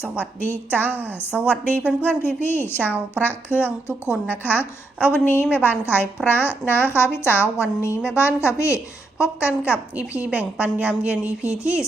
สวัสดีจ้า สวัสดีเพื่อนๆพี่ๆชาวพระเครื่องทุกคนนะคะเอาวันนี้แม่บ้านขายพระนะคะพี่จ๋าวันนี้แม่บ้านค่ะพี่พบกันกับ EP แบ่งปันยามเย็น EP ที่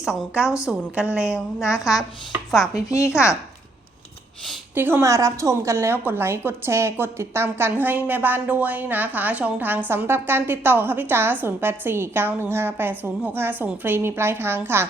290 กันแล้วนะคะ ฝากพี่ๆค่ะ ที่เข้ามารับชมกันแล้วกดไลค์กดแชร์ กดติดตามกันให้แม่บ้านด้วยนะคะ ช่องทางสำหรับการติดต่อค่ะพี่จ๋า0849158065 ส่งฟรีมีปลายทางค่ะ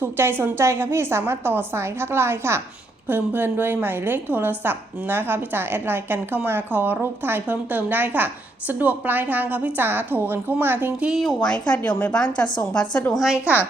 ถูกใจสนใจค่ะพี่สามารถต่อสายทักไลน์ค่ะเพิ่มเพื่อนด้วยหมายเลขโทรศัพท์นะคะพี่จ๋าแอดไลน์กันเข้ามาขอรูปถ่ายเพิ่มเติมได้ค่ะ สะดวกปลายทางค่ะพี่จ๋าโทรกันเข้ามาทิ้งที่อยู่ไว้ค่ะ เดี๋ยวแม่บ้านจะส่งพัสดุให้ค่ะ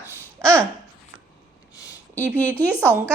อะ EP ที่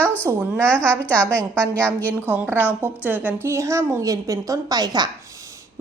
290 นะคะพี่จ๋าแบ่งปันยามเย็นของเราพบเจอกันที่5โมงเย็นเป็นต้นไปค่ะ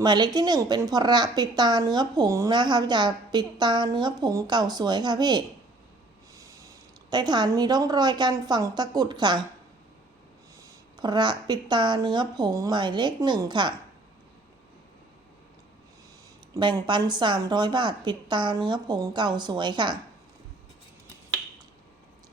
หมายเลขที่ 1 เป็นพระปิตาเนื้อผงนะคะพี่จ๋าปิตาเนื้อผงเก่าสวยค่ะพี่ ใต้ฐานมีร่องรอยการฝังตะกุดค่ะ พระปิตาเนื้อผงหมายเลขหนึ่งค่ะ แบ่งปัน 300 บาทปิดตาเนื้อผงเก่าสวยค่ะ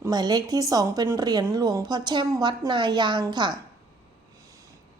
หมายเลขที่ 2 เป็นเหรียญหลวงพ่อแช่มวัดนายางค่ะ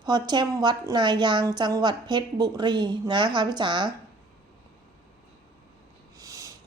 พ่อแช่มวัดนายางจังหวัดเพชรบุรีนะคะพี่จ๋า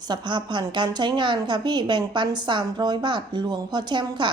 สภาพผ่านการใช้งานค่ะพี่แบ่งปัน 300 บาทหลวงพ่อแช่มค่ะ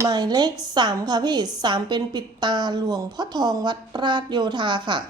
หมายเลข 3 ค่ะพี่ 3 เป็นปิดตาหลวงพ่อทองวัดราชโยธาค่ะ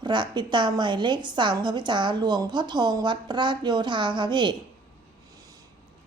พระปิดตาหมายเลข 3 ค่ะพี่จ๋าหลวงพ่อทองวัดราชโยธาค่ะพี่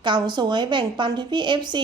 เก่าสวยแบ่งปันที่พี่ FC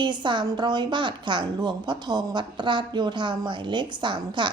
300 บาทค่ะ หลวงพ่อทองวัดราชโยธาหมายเลข 3 ค่ะ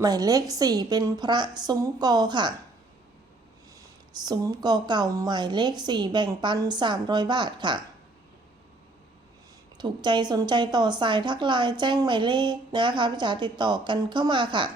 หมายเลข 4 เป็นพระซุ้มกอค่ะ ซุ้มกอเก่าหมายเลข 4 แบ่งปัน 300 บาทค่ะ ถูกใจสนใจต่อสายทักไลน์แจ้งหมายเลขนะคะพี่จ๋าติดต่อกันเข้ามาค่ะ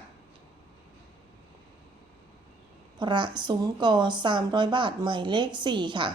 พระซุ้มกอ300 บาทหมายเลข 4 ค่ะ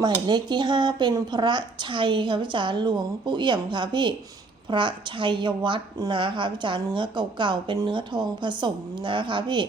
หมายเลขที่ 5 เป็นพระชัยค่ะพี่จ๋าหลวงปู่เอี่ยมค่ะพี่ พระชัยวัฒนนะคะพี่จ๋าเนื้อเก่าๆเป็นเนื้อทองผสมนะคะพี่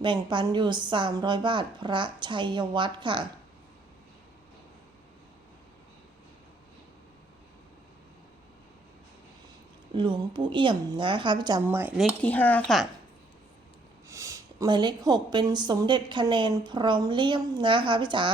แบ่งปันอยู่ 300 บาทพระชัยวัฒน์ค่ะหลวงปู่เอี่ยมนะคะพี่จ๋าหมายเลขที่ 5 ค่ะ หมายเลข 6 เป็นสมเด็จคะแนนพร้อมเลี่ยมนะคะพี่จ๋า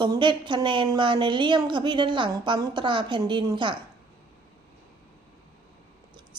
สมเด็จคะแนนมาในเลี่ยมค่ะพี่ด้านหลังปั๊มตราแผ่นดินค่ะ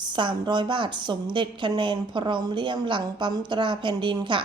300 บาท สมเด็จคะแนนพร้อมเลี่ยมหลังปั๊มตราแผ่นดินค่ะ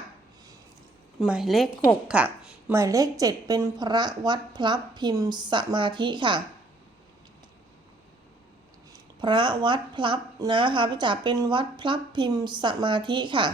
หมายเลข 6 ค่ะ หมายเลข 7 เป็นพระวัดพลับพิมพ์สมาธิค่ะ พระวัดพลับนะคะพี่จ๋าเป็นวัดพลับพิมพ์สมาธิค่ะ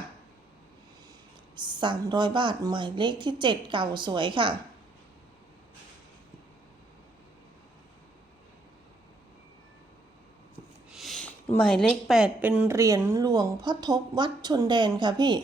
300 บาท หมายเลขที่ 7 เก่าสวยค่ะ หมายเลข8เป็นเหรียญหลวงพ่อทบวัดชนแดนค่ะพี่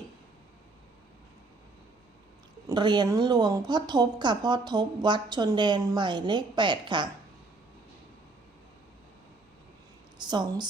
เหรียญหลวงพ่อทบค่ะพ่อทบวัดชนแดนหมายเลข8ค่ะ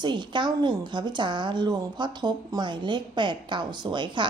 2491ค่ะพี่จ๋าหลวงพ่อทบหมายเลข8เก่าสวยค่ะ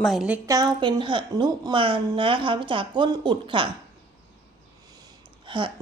หมายเลข9เป็นหนุมานนะคะพี่จ๋าก้นอุดค่ะ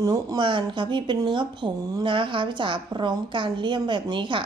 หนุมานค่ะพี่เป็นเนื้อผงนะคะ พี่จ๋าพร้อมการเลี่ยมแบบนี้ค่ะ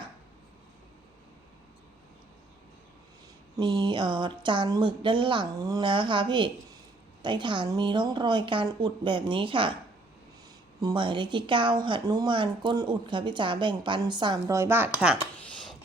มีจานหมึกด้านหลังนะคะพี่ใต้ฐานมีร่องรอยการอุดแบบนี้ค่ะ หมายเลขที่ 9หันุมานก้นอุดค่ะพี่จ๋าแบ่งปัน 300 บาทค่ะ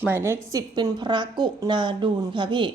หมายเลข 10 เป็นพระกุนาดูนค่ะพี่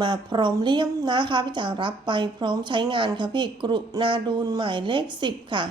มาพร้อมเลี่ยมนะคะพี่จ๋ารับไปพร้อมใช้งานค่ะพี่กรุนาดูนหมายเลข 10 ค่ะ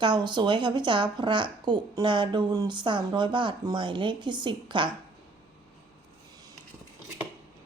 เก่าสวยค่ะพี่จ๋าพระกุนาดูน300 บาทหมายเลขที่ 10 ค่ะ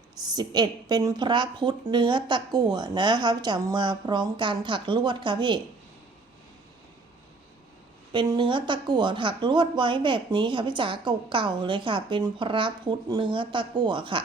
11 เป็นพระพุทธเนื้อตะกั่วนะคะพี่จ๋ามาพร้อมการถักลวดค่ะพี่ เป็นเนื้อตะกั่วถักลวดไว้แบบนี้ค่ะพี่จ๋าเก่าๆเลยค่ะ เป็นพระพุทธเนื้อตะกั่วค่ะ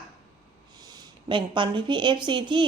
แบ่งปันพี่พี่ FC ที่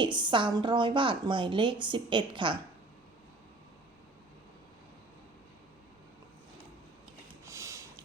300 บาทหมายเลข 11 ค่ะ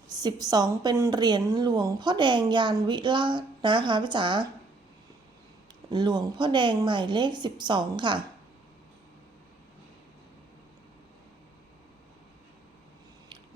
12เป็นเหรียญหลวงพ่อแดงยานวิราชนะคะพี่จ๋าหลวงพ่อแดงหมายเลข 12 ค่ะ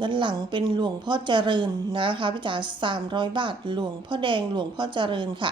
ด้านหลังเป็นหลวงพ่อเจริญนะคะพี่จ๋า300บาท หลวงพ่อแดงหลวงพ่อเจริญค่ะ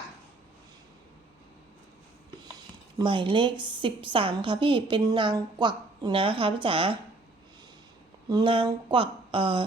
หมายเลข13ค่ะพี่เป็นนางกวักนะคะพี่จ๋านางกวักเอ่อ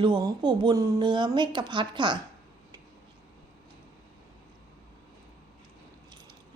หลวงปู่บุญเนื้อเมกพัดค่ะ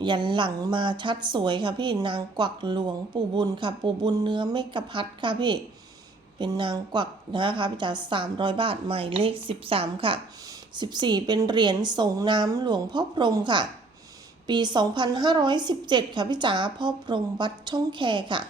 ยันหลังมาชัดสวยค่ะพี่นางกวักหลวงปู่บุญค่ะ ปู่บุญเนื้อเมกพัดค่ะพี่ เป็นนางกวักนะคะพี่จ๋า300บาทหมายเลข13ค่ะ14เป็นเหรียญส่งน้ำหลวงพ่อพรหมค่ะ ปี 2517 ค่ะพี่จ๋าพ่อพรหมวัดช่องแคค่ะ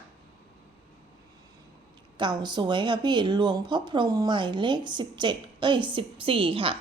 เก่าสวยค่ะพี่หลวงพ่อพรหมหมายเลข 17 เอ้ย 14 ค่ะ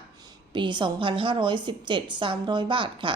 ปี 2517 300 บาทค่ะ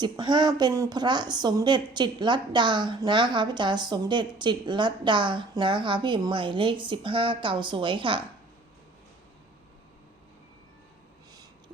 15 เป็นพระสมเด็จจิตรลัดดานะคะพี่จ๋าสมเด็จจิตรลัดดานะคะพี่หมายเลข 15 เก่าสวยค่ะ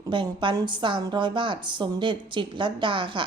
แบ่งปัน 300 บาท สมเด็จจิตรลัดดาค่ะ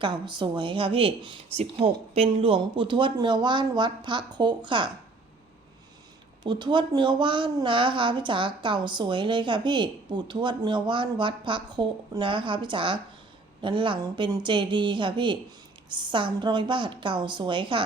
เก่าสวยค่ะพี่ 16 เป็นหลวงปู่ทวดเนื้อว่านวัดพระโคค่ะ ปู่ทวดเนื้อว่านนะคะพี่จ๋าเก่าสวยเลยค่ะพี่ปู่ทวดเนื้อว่านวัดพระโคนะคะพี่จ๋าด้านหลังเป็นเจดีค่ะพี่300บาทเก่าสวยค่ะ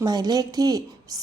หมายเลขที่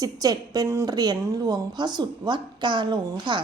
17 เป็นเหรียญหลวงพ่อสุดวัดกาหลงค่ะ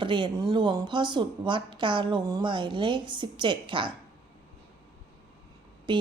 เหรียญหลวงพ่อสุดวัดกาหลงหมายเลข 17 ค่ะ ปี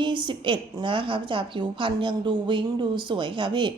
2521 นะคะพี่จ๋าผิวพรรณยังดูวิ้งดูสวยค่ะพี่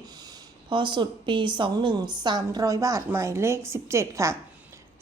พอสุดปี 21 300 บาทหมายเลข 17 ค่ะ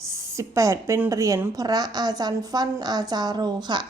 18 เป็นเหรียญพระอาจารย์ฟั่นอาจารโรค่ะ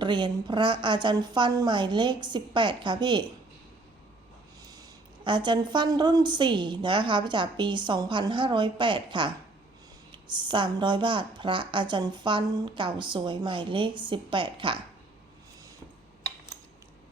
เหรียญพระอาจารย์ฟั่นหมายเลข 18 ค่ะพี่อาจารย์ฟั่นรุ่น 4 นะคะจ๋าปี 2508 ค่ะ 300 บาท พระอาจารย์ฟันเก่าสวยหมายเลข 18 ค่ะ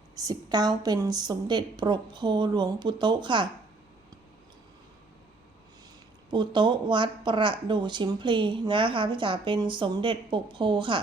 19 เป็นสมเด็จปรกโพหลวงปู่โตค่ะปู่โตวัดประดู่ชิมพลีนะคะพี่จ๋าเป็นสมเด็จปกโพค่ะ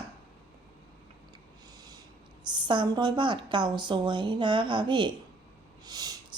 300 บาทเก่าสวยนะคะพี่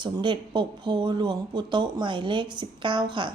สมเด็จปกโพหลวงปู่โตหมายเลข 19 ค่ะ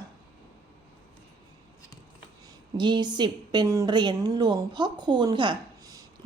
20 เป็นเหรียญหลวงพ่อคูณค่ะ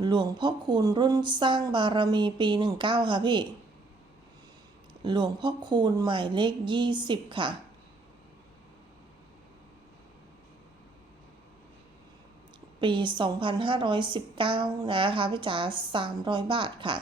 หลวงพ่อคูณรุ่นสร้างบารมีปี 19 ค่ะพี่ หลวงพ่อคูณหมายเลข 20 ค่ะ ปี 2519 นะคะพี่จ๋า300 บาทค่ะ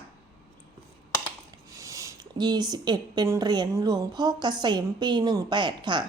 21 เป็นเหรียญหลวงพ่อเกษมปี 18 ค่ะ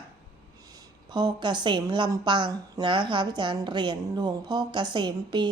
พ่อเกษมลำปางนะคะพี่จารย์เหรียญหลวงพ่อเกษมปี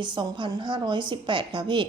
2518 ค่ะพี่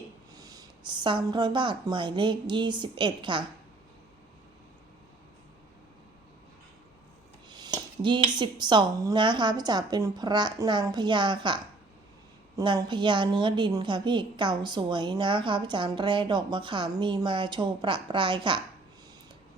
300 บาทหมายเลข 21 ค่ะ 22 นะคะพี่จ๋าเป็นพระนางพญาค่ะ นางพญาเนื้อดินค่ะพี่เก่าสวยนะคะพี่จารย์แร่ดอกมะขามมีมาโชว์ประปรายค่ะ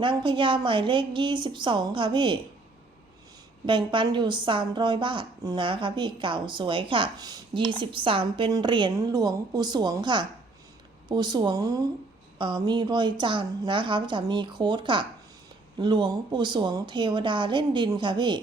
นางพญาหมายเลข 22 ค่ะพี่ แบ่งปันอยู่ 300 บาทนะคะพี่เก่าสวยค่ะ 23 เป็นเหรียญหลวงปู่สวงค่ะ ปู่สวงมีรอยจานนะคะจะมีโค้ดค่ะ หลวงปู่สวงเทวดาเล่นดินค่ะพี่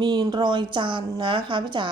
มีรอยจานนะคะพี่จ๋า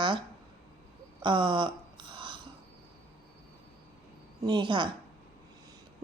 นี่ค่ะ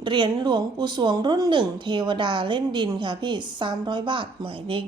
เหรียญหลวงปู่สวงรุ่นหนึ่งเทวดาเล่นดินค่ะพี่ 300 บาท หมายเลข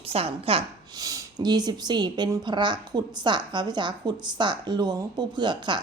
23 ค่ะ 24 เป็นพระขุดสระค่ะพี่จ๋าขุดสระหลวงปู่เผือกค่ะ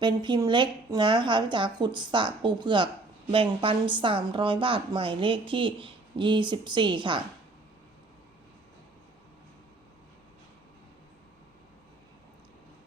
เป็นพิมพ์เล็กนะคะพี่จ๋าขุดสระปู่เผือก แบ่งปัน 300 บาท หมายเลขที่ 24 ค่ะ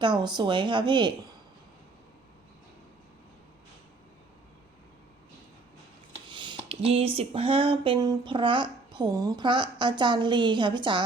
เก่าสวยค่ะพี่ 25เป็นพระผงพระอาจารย์ลีค่ะพี่จ๋า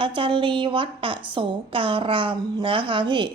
อาจารย์ลีวัดอโศการามนะคะพี่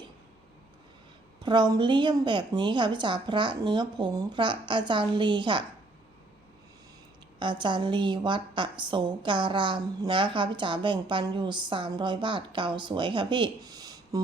พร้อมเลี่ยมแบบนี้ค่ะพี่จ๋าพระเนื้อผงพระอาจารย์ลีค่ะ อาจารย์ลีวัดอโศการามนะคะพี่จ๋าแบ่งปันอยู่ 300 บาทเก่าสวยค่ะพี่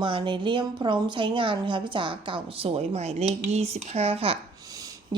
มาในเลี่ยมพร้อมใช้งานค่ะพี่จ๋าเก่าสวยหมายเลข 25 ค่ะ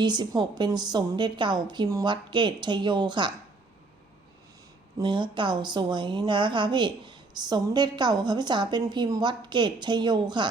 26 เป็นสมเด็จเก่าพิมพ์วัดเกตชยโยค่ะ เนื้อเก่าสวยนะคะพี่ สมเด็จเก่าค่ะพี่จ๋าเป็นพิมพ์วัดเกตชยโยค่ะ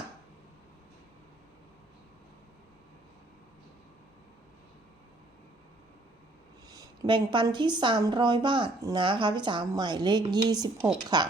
แบ่งปันที่ 300 บาทนะคะพี่จ๋าหมายเลข 26 ค่ะ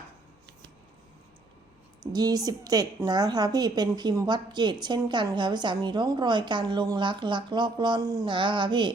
27 นะคะพี่เป็นพิมพ์วัดเกตเช่นกันค่ะพี่จ๋ามีร่องรอยการลงลักลักลอกล่อนนะคะพี่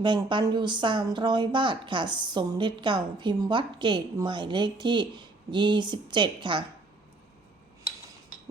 แบ่งปันอยู่ 300 บาทค่ะ สมเด็จเก่าพิมพ์วัดเกตหมายเลขที่ 27 ค่ะ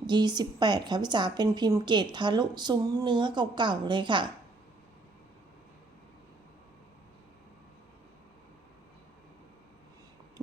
28 ค่ะพี่จ๋าเป็นพิมพ์เกตทะลุซุ้มเนื้อเก่าๆเลยค่ะ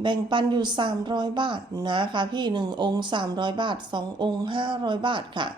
แบ่งปันอยู่ 300 บาทนะคะพี่ 1 องค์ 300 บาท 2 องค์ 500 บาทค่ะ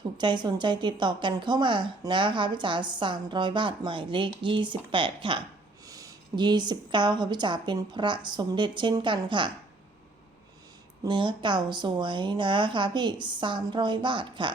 ถูกใจสนใจติดต่อกันเข้ามานะคะพี่จ๋า300 บาทหมายเลข 28 ค่ะ 29 ค่ะพี่จ๋าเป็นพระสมเด็จเช่นกันค่ะ เนื้อเก่าสวยนะคะพี่ 300 บาทค่ะ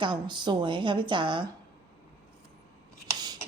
เก่าสวยค่ะพี่จ๋า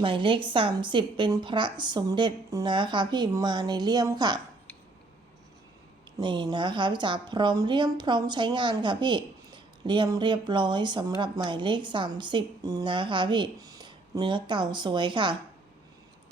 หมายเลข 30 เป็นพระสมเด็จนะคะ พี่มาในเลี่ยมค่ะ นี่นะคะพี่จ๋าพร้อมเลี่ยมพร้อมใช้งานค่ะพี่เลี่ยมเรียบร้อยสำหรับหมายเลข 30 นะคะพี่เนื้อเก่าสวยค่ะ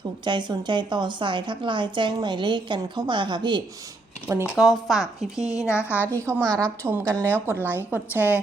ถูกใจสนใจต่อสายทักไลน์แจ้งหมายเลขกันเข้ามาค่ะพี่ วันนี้ก็ฝากพี่ๆนะคะ ที่เข้ามารับชมกันแล้วกดไลค์กดแชร์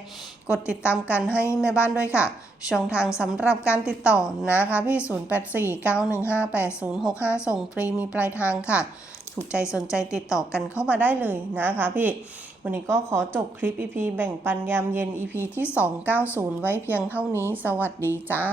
กดติดตามกันให้แม่บ้านด้วยค่ะ ช่องทางสำหรับการติดต่อนะคะพี่ 0849158065 ส่งฟรีมีปลายทางค่ะ ถูกใจสนใจติดต่อกันเข้ามาได้เลยนะคะพี่วันนี้ก็ขอจบคลิป EP แบ่งปันยามเย็น EP ที่ 290 ไว้เพียงเท่านี้ สวัสดีจ้า